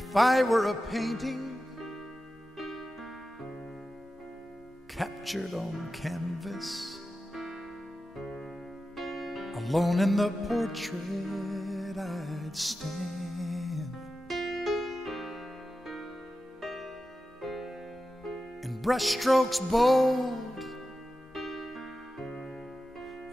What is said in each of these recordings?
If I were a painting captured on canvas, alone in the portrait I'd stand. In brushstrokes bold,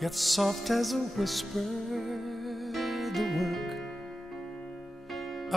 yet soft as a whisper,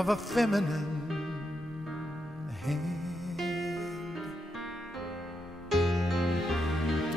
of a feminine hand.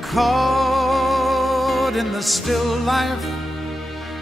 Caught in the still life,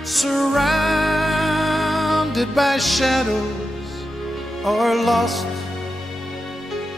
surrounded by shadows, or lost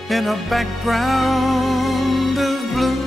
in a background of blue.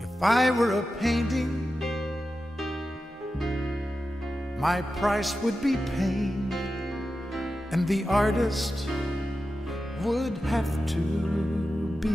If I were a painting, my price would be pain, and the artist would have to be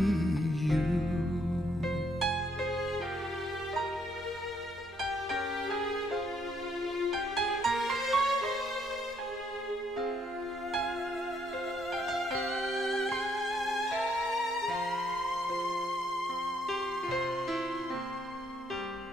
you.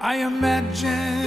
I imagine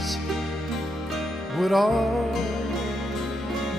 colors would all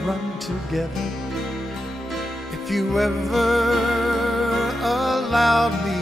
run together. If you ever allowed me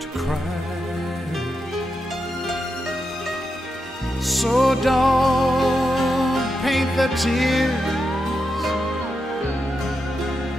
to cry. So don't paint the tears,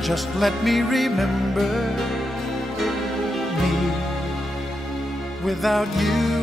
just let me remember me without you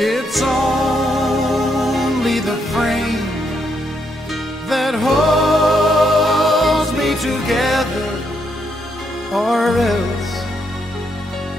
It's only the frame that holds me together, or else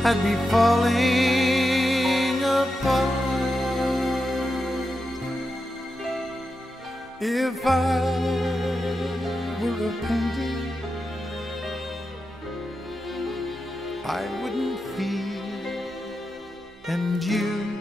I'd be falling apart. If I were a painting, I wouldn't feel, and you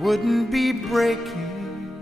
wouldn't be breaking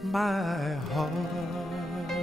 my heart.